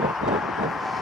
ハハハハ。